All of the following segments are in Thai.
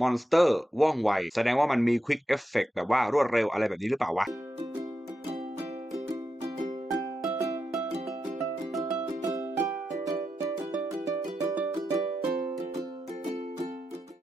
มอนสเตอร์ว่องไว แสดงว่ามันมีควิกเอฟเฟกแบบว่ารวดเร็วอะไรแบบนี้หรือเปล่าวะ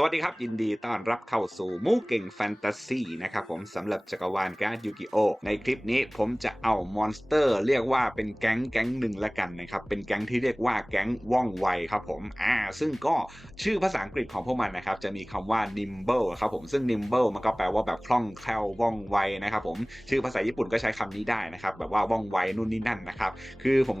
สวัสดีครับ ยินดีต้อนรับเข้าสู่มูเก่งแฟนตาซีนะครับผมสำหรับจักรวาลการ์ดยูกิโอในคลิปนี้ผมจะเอามอนสเตอร์ เรียกว่าเป็นแก๊งแก๊งหนึ่งละกันนะครับ เป็นแก๊งที่เรียกว่าแก๊งว่องไวครับผมอ่าซึ่งก็ชื่อภาษาอังกฤษของพวกมันนะครับ จะมีคำว่า nimble ครับผมซึ่ง nimble มันก็แปลว่าแบบคล่องแคล่วว่องไวนะครับผมชื่อภาษาญี่ปุ่นก็ใช้คำนี้ได้นะครับแบบว่าว่องไวนู่นนี่นั่นนะครับคือผม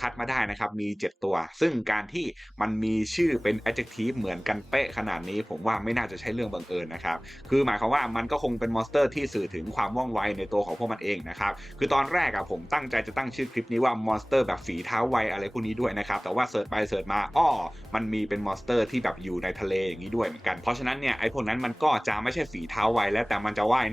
คัดมาได้นะครับมี 7 ตัว ซึ่งการที่มันมีชื่อเป็น adjective เหมือนกันเป๊ะขนาดนี้ผมว่าไม่น่าจะใช่เรื่องบังเอิญนะครับ คือหมายความว่ามันก็คงเป็นมอนสเตอร์ที่สื่อถึงความว่องไวในตัวของพวกมันเองนะครับ คือตอนแรกอะผมตั้งใจจะตั้งชื่อคลิปนี้ว่ามอนสเตอร์แบบฝีเท้าไวอะไรพวกนี้ด้วยนะครับ แต่ว่าเสิร์ชไปเสิร์ชมาอ้อมันมีเป็นมอนสเตอร์ที่แบบอยู่ในทะเลอย่างนี้ด้วยเหมือนกัน เพราะฉะนั้นเนี่ยไอ้พวกนั้นมันก็จะไม่ใช่ฝีเท้าไวแล้วแต่มันจะว่าย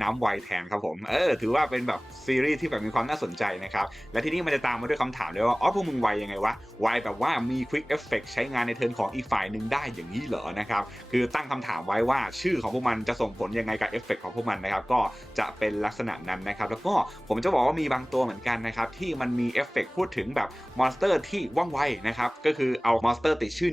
น้ำไวแทนครับผม เออ ถือว่าเป็นแบบซีรีส์ที่แบบมีความน่าสนใจนะครับ และที่นี้มันจะตามมาด้วยคำถามเลยว่า อ๋อพวกมึงไวยังไงวะ ไวแบบว่ามี Quick Effect ใช้งานในเทิร์นของอีกฝ่ายหนึ่งได้อย่างนี้เหรอนะครับ คือตั้งคำถามไว้ว่าชื่อของพวกมันจะส่งผลยังไงกับเอฟเฟกของพวกมันนะครับก็จะเป็นลักษณะนั้นนะครับแล้วก็ผมจะบอกว่ามีบางตัวเหมือนกันนะครับที่มันมีเอฟเฟกพูดถึงแบบมอนสเตอร์ที่ว่องไวนะครับก็คือเอามอนสเตอร์ติดชื่อ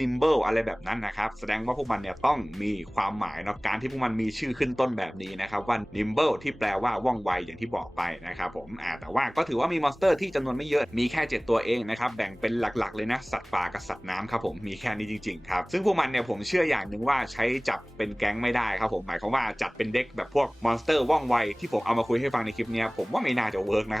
Nimble อะไรแบบนั้นนะครับแสดงว่าพวกมันเนี่ยต้องมีความหมายเนาะการที่พวกมันมีชื่อขึ้นต้นแบบนี้นะครับว่า Nimble ที่แปลว่าว่องไวอย่างที่บอกไปนะครับผมอ่าแต่ว่าก็ถือว่ามีมอนสเตอร์ที่จำนวนไม่เยอะมีแค่ 7 ตัวเองนะครับแบ่งเป็นหลักๆเลยนะสัตว์ป่ากับสัตว์น้ำครับผมมีแค่นี้จริงๆครับซึ่งพวกมันเนี่ยผมเชื่ออย่างหนึ่งว่าใช้จับเป็นแก๊งไม่ได้ครับผมหมายความว่าจัดเป็นเด็กแบบพวกมอนสเตอร์ว่องไวที่ผมเอามาคุยให้ฟังในคลิปนี้ผมว่าไม่น่าจะเวิร์กนะค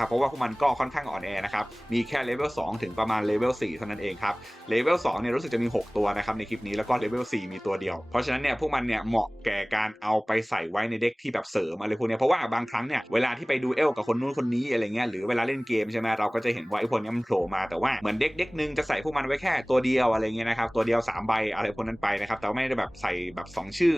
รับเพราะว่าพวกมันก็ค่อนข้างอ่อนแอนะครับมีแค่เลเวล2ถึงประมาณเลเวล4เท่านั้นเองครับเลเวล2เนี่ยรู้สึกจะมี 6 ตัวนะครับในคลิปนี้แล้วก็เลเวล4มีตัวเดียว เพราะฉะนั้นเนี่ยพวกมันเนี่ยเหมาะแก่การเอาไปใส่ไว้ในเด็กที่แบบเสริมอะไรพวกเนี้ยเพราะว่าบางครั้งเนี่ยเวลาที่ไปดูเอลกับคนนู้นคนนี้อะไรเงี้ยหรือเวลาเล่นเกมใช่ไหมเราก็จะเห็นว่าไอ้พวกนี้มันโผล่มาแต่ว่าเหมือนเด็กเด็กนึงจะใส่พวกมันไว้แค่ตัวเดียวอะไรเงี้ยนะครับตัวเดียวสามใบอะไรพวกนั้นไปนะครับแต่ไม่ได้แบบใส่แบบสองชื่อ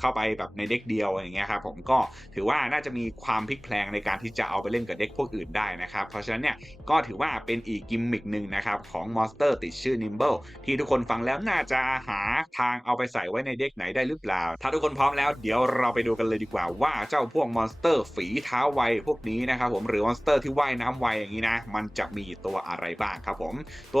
เข้าไปแบบในเด็กเดียวอย่างเงี้ยครับผมก็ถือว่าน่าจะมีความพลิกแพลงในการที่จะเอาไปเล่นกับเด็กพวกอื่นได้นะครับ เพราะฉะนั้นเนี่ยก็ถือว่าเป็นอีกกิมมิกหนึ่งนะครับของมอนสเตอร์ติดชื่อ Nimble ที่ทุกคนฟังแล้วน่าจะหาทางเอาไปใส่ไว้ในเด็กไหนได้หรือเปล่า ถ้าทุกคนพร้อมแล้วเดี๋ยวเราไปดูกันเลยดีกว่าว่าเจ้าพวกมอนสเตอร์ฝีเท้าไวพวกนี้นะครับผมหรือมอนสเตอร์ที่ว่ายน้ำไวอย่างนี้นะ มันจะมีตัวอะไรบ้างครับผม ตั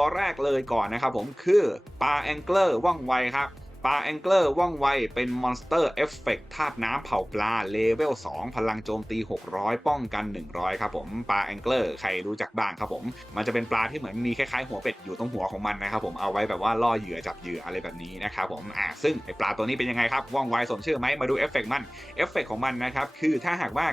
วแรกเลยก่อนนะครับผมคือปลาแองเกอร์ว่องไวครับ ปลาแองเกอร์ว่องไว เป็นมอนสเตอร์เอฟเฟกธาตุน้ำเผาปลาเลเวล 2 พลังโจมตี 600 ป้องกัน 100 ครับผมปลาแองเกอร์ใครรู้จักบ้างครับผม มันจะเป็นปลาที่เหมือนมีคล้ายๆหัวเป็ดอยู่ตรงหัวของมันนะครับผมเอาไว้แบบว่าล่อเหยื่อจับเหยื่ออะไรแบบนี้นะครับผมอ่าซึ่งไอปลาตัวนี้เป็นยังไงครับว่องไวสมชื่อไหมมาดูเอฟเฟกมันเอฟเฟกของมันนะครับคือถ้าหากว่า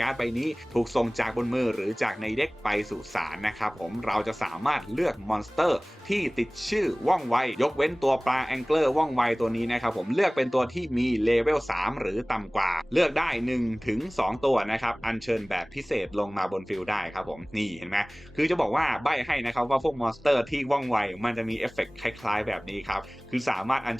การ์ดใบนี้ถูกส่งจากบนมือหรือจากในเด็กไปสู่สารนะครับผมเราจะสามารถเลือกมอนสเตอร์ที่ติดชื่อว่องไวยกเว้นตัวปลาแองเกอร์ว่องไวตัวนี้นะครับผมเลือกเป็นตัวที่มีเลเวล3 หรือต่ำกว่า เลือกได้ 1 ถึง 2 ตัวนะครับ อัญเชิญแบบพิเศษลงมาบนฟิลได้ครับผมนี่เห็นไหมคือจะบอกว่าใบให้นะครับว่าพวกมอนสเตอร์ที่ว่องไว มันจะมีเอฟเฟกคล้ายๆ แบบนี้ครับ คือสามารถอัญ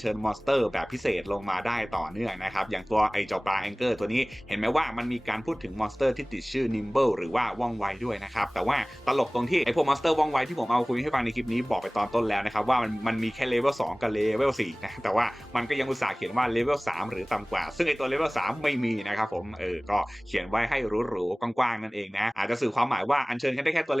เชิญมอนสเตอร์แบบพิเศษลงมาได้ต่อเนื่องนะครับ อย่างตัวไอเจ้าปลาแองเกอร์ตัวนี้เห็นไหมว่ามันมีการพูดถึงมอนสเตอร์ที่ติดชื่อ Nimble หรือว่าว่องไวด้วยนะครับแต่ว่าตลกตรงที่ไอพวกมอนสเตอร์ว่องไวที่ผมเอาคุยให้ฟังในคลิปนี้บอกไปตอนต้นแล้วนะครับว่ามันมันมีแค่เลเวล2กับเลเวล4นะแต่ว่ามันก็ยังอุตส่าห์เขียนว่าเลเวล3หรือต่ำกว่า ซึ่งไอตัวเลเวล3ไม่มีนะครับผมเออก็เขียนไว้ให้หรูๆกว้างๆนั่นเองนะอาจจะสื่อความหมายว่าอัญเชิญแค่ได้แค่ตัวเล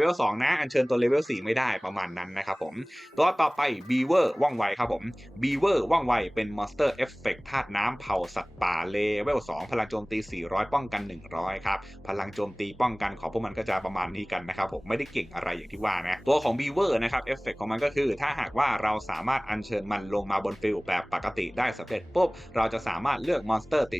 เวล2นะอัญเชิญตัวเลเวล4ไม่ได้ประมาณนั้นนะครับผมตัวต่อไป Beaver ว่องไวครับผม Beaver ว่องไวเป็นมอนสเตอร์เอฟเฟกต์ธาตุน้ำเผาสัตว์ป่าเลเวล2พลังโจมตี 400 ป้องกัน 100 ครับ พลังโจมตีป้องกันของพวกมันก็จะประมาณนี้กันนะครับผมไม่ได้เก่งอะไรอย่างที่ว่านะตัวของ Beaver นะครับเอฟเฟกของมันก็คือ ถ้าหากว่าเราสามารถอัญเชิญมันลงมาบนฟิลแบบปกติได้สำเร็จปุ๊บเราจะสามารถเลือกมอนสเตอร์ติ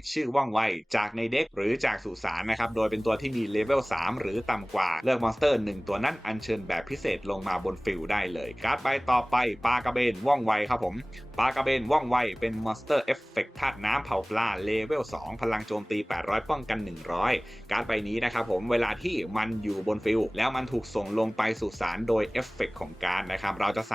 ดชื่อว่องไว จากในเด็กหรือจากสุสานนะครับโดยเป็นตัวที่มีเลเวล3หรือต่ำกว่าเลือกมอนสเตอร์ 1 ตัวนั้นอัญเชิญแบบพิเศษลงมาบนฟิลได้เลยการ์ดใบต่อไปปลากระเบนว่องไวครับผมปลากระเบนว่องไวเป็นมอนสเตอร์เอฟเฟกต์ธาตุน้ำเผาปลาเลเวล2พลังโจมตี 800 ป้องกัน 100 การ์ดใบนี้นะครับผมเวลาที่มันอยู่บนฟิลแล้วมันถูกส่งลงไปสู่สารโดยเอฟเฟกของการนะครับเราจะส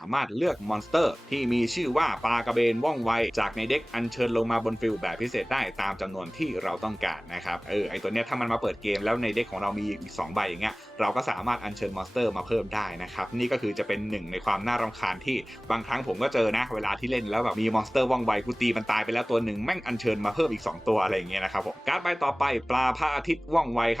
ามารถเลือกมอนสเตอร์ ที่มีชื่อว่าปลากระเบนว่องไวจากในเด็กอัญเชิญลงมาบนฟิลแบบพิเศษได้ตามจำนวนที่เราต้องการนะครับเออไอตัวเนี้ยถ้ามันมาเปิดเกมแล้วในเด็กของเรามีอีก2ใบอย่างเงี้ยเราก็สามารถอัญเชิญมอนสเตอร์มาเพิ่มได้นะครับนี่ก็คือจะเป็นหนึ่งในความน่ารำคาญที่บางครั้งผมก็เจอนะเวลาที่เล่นแล้วแบบมีมอนสเตอร์ว่องไวกูตีมันตายไปแล้วตัวหนึ่งแม่งอัญเชิญมาเพิ่มอีก 2 ตัวอะไรอย่างเงี้ยนะครับผมการ์ดใบต่อไปปลาพระอาทิตย์ว่องไวค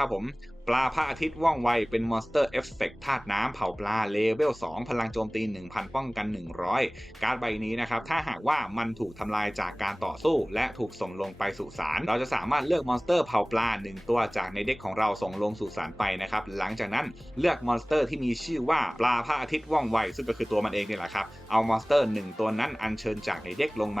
รับผม ปลาพระอาทิตย์ว่องไวเป็นมอนสเตอร์เอฟเฟกธาตุน้ำเผาปลาเลเวล 2 พลังโจมตี 1,000 ป้องกัน 100 การ์ดใบนี้นะครับ ถ้าหากว่ามันถูกทำลายจากการต่อสู้ และถูกส่งลงไปสู่สาร เราจะสามารถเลือกมอนสเตอร์เผาปลา 1 ตัวจากในเด็กของเราส่งลงสู่สารไปนะครับ หลังจากนั้นเลือกมอนสเตอร์ที่มีชื่อว่าปลาพระอาทิตย์ว่องไว ซึ่งก็คือตัวมันเองนี่แหละครับ เอามอนสเตอร์ 1 ตัวนั้นอัญเชิญจากในเด็กลงม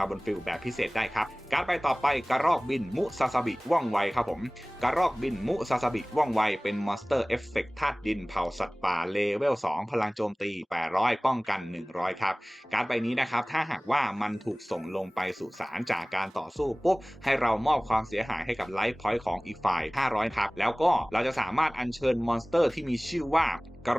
าบนฟิลแบบพิเศษได้ครับ การ์ดใบต่อไปกระรอกบินมุซาซาบิว่องไวครับผม กระรอกบินมุซาซาบิว่องไวเป็นมอนสเตอร์เอฟเฟกธาตุดินเผาสัตว์ป่าเลเวล 2 พลังโจมตี 800 ป้องกัน 100 ครับ การ์ดใบนี้นะครับ ถ้าหากว่ามันถูกส่งลงไปสู่สารจากการต่อสู้ปุ๊บ ให้เรามอบความเสียหายให้กับไลฟ์พอยต์ของอีกฝ่าย 500 ครับ แล้วก็เราจะสามารถอัญเชิญมอนสเตอร์ที่มีชื่อว่า กระ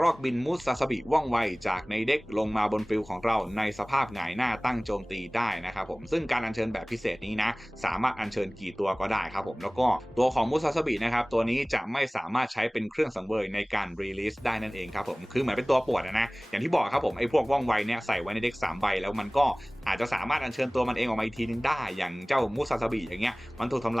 รอกบินมุสซาสบิว่องไวจากในเด็กลงมาบนฟิลของเราในสภาพหงายหน้าตั้งโจมตีได้นะครับผมซึ่งการอัญเชิญแบบพิเศษนี้นะ สามารถอัญเชิญกี่ตัวก็ได้ครับผมแล้วก็ตัวของมุสซาสบินะครับตัวนี้จะไม่สามารถใช้เป็นเครื่องสังเวยในการรีลิสได้นั่นเองครับผมคือเหมือนเป็นตัวปวดนะนะอย่างที่บอกครับผมไอ้พวกว่องไวเนี่ยใส่ไว้ในเด็ก3ใบแล้วมันก็อาจจะสามารถอัญเชิญตัวมันเองออกมาอีกทีนึงได้ อย่างเจ้ามุสซาสบิอย่างเงี้ยมันถูกทำ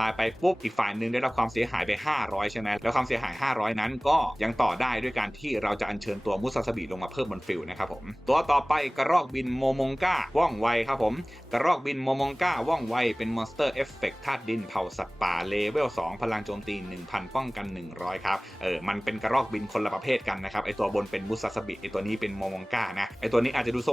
ลายไปปุ๊บอีกฝ่ายหนึ่งได้รับความเสียหายไป 500 ใช่ไหมแล้วความเสียหาย 500 นั้นก็ยังต่อได้ด้วยการที่เราราจะอัญเชิญตัวมุสซาสบิลงมาเพิ่มบนฟิลนะครับผมตัวต่อไปกระรอกบินโมมงก้าว่องไวครับผมกระรอกบินโมมงก้าว่องไวเป็นมอนสเตอร์เอฟเฟกธาตุดินเผาสัตว์ป่าเลเวล2พลังโจมตี 1,000 ป้องกัน 100 ครับเออมันเป็นกระรอกบินคนละประเภทกันนะครับไอตัวบนเป็นมุสซาสบิไอตัวนี้เป็นโมมงก้านะไอตัวนี้อาจจะดูส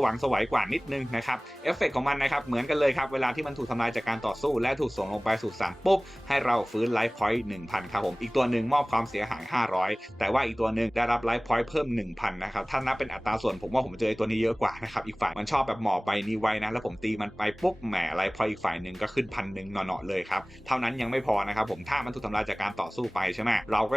ว่างสวยกว่านิดนึงนะครับเอฟเฟกของมันนะครับเหมือนกันเลยครับเวลาที่มันถูกทำลายจากการต่อสู้และถูกส่งลงไปสู่สารปุ๊บให้เราฟื้นไลฟ์พอยต์1,000ครับผมอีกตัวหนึ่งมอบความเสียหาย 500 แต่ว่าอีกตัวหนึ่งได้รับไลฟ์พอยต์เพิ่ม 1,000 นะครับ ถ้านับเป็นอัตราส่วนผมว่าผมเจอไอ้ตัวนี้เยอะกว่านะครับ อีกฝ่ายมันชอบแบบหมอบไปนี่ไว้นะ แล้วผมตีมันไปปุ๊บแหมไลฟ์พอยอีกฝ่ายหนึ่งก็ขึ้นพันหนึ่งหนอๆเลยครับ เท่านั้นยังไม่พอนะครับผม ถ้ามันถูกทำลายจากการต่อสู้ไปใช่ไหมเราก็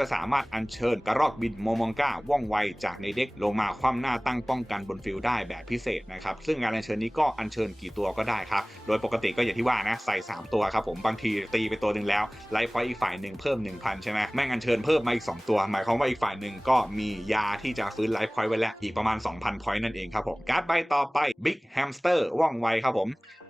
จะสามารถอัญเชิญกระรอกบินโมมองก้าว่องไวจากในเด็กลงมาคว่ำหน้าตั้งป้องกันบนฟิลได้แบบพิเศษนะครับ ซึ่งการอัญเชิญนี้ก็อัญเชิญกี่ตัวก็ได้ครับ โดยปกติก็อย่างที่ว่านะใส่ 3 ตัวครับผมบางทีตีไปตัวหนึ่งแล้วไลฟ์พอยอีกฝ่ายหนึ่งเพิ่ม 1,000 ใช่ไหมแม่งอัญเชิญเพิ่มมาอีก 2 ตัว หมายความว่าอีกฝ่ายหนึ่งก็มียาที่จะฟื้นไลฟ์พอยต์ไว้แล้วอีกประมาณ 2,000พอยต์นั่นเองครับผมการ์ดใบต่อไป Big Hamster ว่องไวครับผม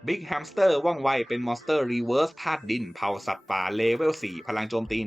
Big Hamster ว่องไวเป็นมอนสเตอร์รีเวิร์สธาตุดินเผาสัตว์ป่าเลเวล 4 พลังโจมตี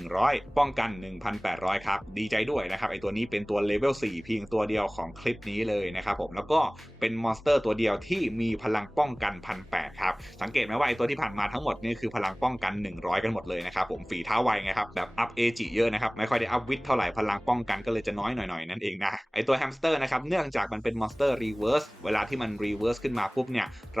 1,100 ป้องกัน 1,800 ครับ ดีใจด้วยนะครับ ไอตัวนี้เป็นตัวเลเวล 4 เพียงตัวเดียวของคลิปนี้เลยนะครับผมแล้วก็เป็นมอนสเตอร์ตัวเดียวที่มีพลังป้องกัน 1,800 ครับ สังเกตไหมว่าไอตัวที่ผ่านมาทั้งหมดนี่คือพลังป้องกัน 100 กันหมดเลยนะครับผมฝีเท้าไวไงครับแบบอัพเอจิเยอะนะครับไม่ค่อยได้อัพวิทเท่าไหร่พลังป้องกันก็เลยจะน้อยหน่อยๆนั่นเองนะไอตัวแฮมสเตอร์นะครับเนื่องจากมันเป็นมอนสเตอร์รีเวิร์สเวลาที่มันรีเวิร์สขึ้นมาปุ๊บเนี่ยเ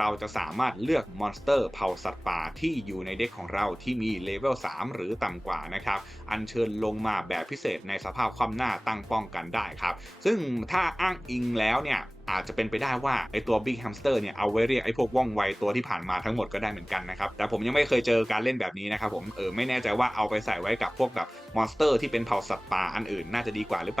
ราจะามารถเลือกมอนสเตอร์เผ่าสัตว์ป่าที่อยู่ในเด็กของเราที่มีเลเวล 3 หรือต่ำกว่านะครับ อัญเชิญลงมาแบบพิเศษในสภาพความหน้าตั้งป้องกันได้ครับ ซึ่งถ้าอ้างอิงแล้วเนี่ย อาจจะเป็นไปได้ว่าไอตัว Big Hamster เนี่ยเอาไว้เรียกไอพวกว่องไวตัวที่ผ่านมาทั้งหมดก็ได้เหมือนกันนะครับ แต่ผมยังไม่เคยเจอการเล่นแบบนี้นะครับผมเออไม่แน่ใจว่าเอาไปใส่ไว้กับพวกแบบมอนสเตอร์ที่เป็นเผ่าสัตว์ป่าอันอื่นน่าจะดีกว่าหรือเป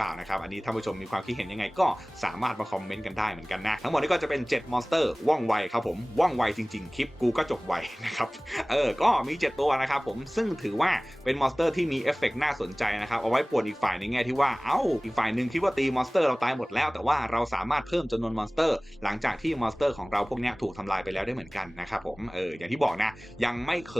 ล่านะครับ อันนี้ท่านผู้ชมมีความคิดเห็นยังไงก็สามารถมาคอมเมนต์กันได้เหมือนกันนะทั้งหมดนี้ก็จะเป็น7มอนสเตอร์ว่องไวครับผมว่องไวจริง ๆ คลิปกูก็จบไวนะครับเออก็มี 7 ตัวนะครับผมซึ่งถือว่าเป็นมอนสเตอร์ที่มีเอฟเฟกน่าสนใจนะครับเอาไว้ปวดอีกฝ่ายในแง่ที่ว่าเอ้าอีกฝ่ายหนึ่งคิดว่าตีมอนสเตอร์เราตายหมดแล้วแต่ว่าเราสามารถเพิ่มจำนวนมอนสเตอร์ หลังจากที่มอนสเตอร์ของเราพวกนี้ถูกทำลายไปแล้วได้เหมือนกันนะครับผมเอออย่างที่บอกนะ ยังไม่เค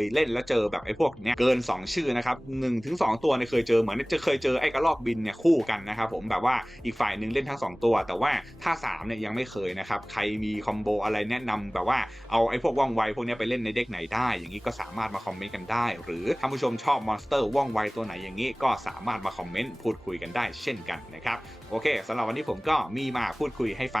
ยเล่นแล้วเจอแบบไอ้พวกเนี้ยเกิน 2 ชื่อนะครับหนึ่งถึงสองตัวเนี่ยเคยเจอเหมือนจะเคยเจอไอ้กระรอกบินเนี่ยคู่กันนะครับผมแบบว่าอีกฝ่ายหนึ่งเล่นทั้งสองตัว แต่ว่าถ้าสามเนี่ยยังไม่เคยนะครับใครมีคอมโบอะไรแนะนำแบบว่าเอาไอ้พวกว่องไวพวกนี้ไปเล่นในเด็กไหนได้อย่างนี้ก็สามารถมาคอมเมนต์กันได้ หรือท่านผู้ชมชอบมอนสเตอร์ว่องไวตัวไหนอย่างนี้ก็สามารถมาคอมเมนต์พูดคุยกันได้เช่นกันนะครับโอเคสำหรับวันนี้ผมก็มีมาพูดคุยให้ฟั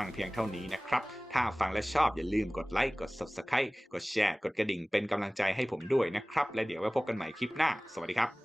งเพียงเท่านี้นะครับ ถ้าฟังและชอบอย่าลืมกดไลค์ กด subscribe กดแชร์ กดกระดิ่งเป็นกำลังใจให้ผมด้วยนะครับ และเดี๋ยวไว้พบกันใหม่คลิปหน้า สวัสดีครับ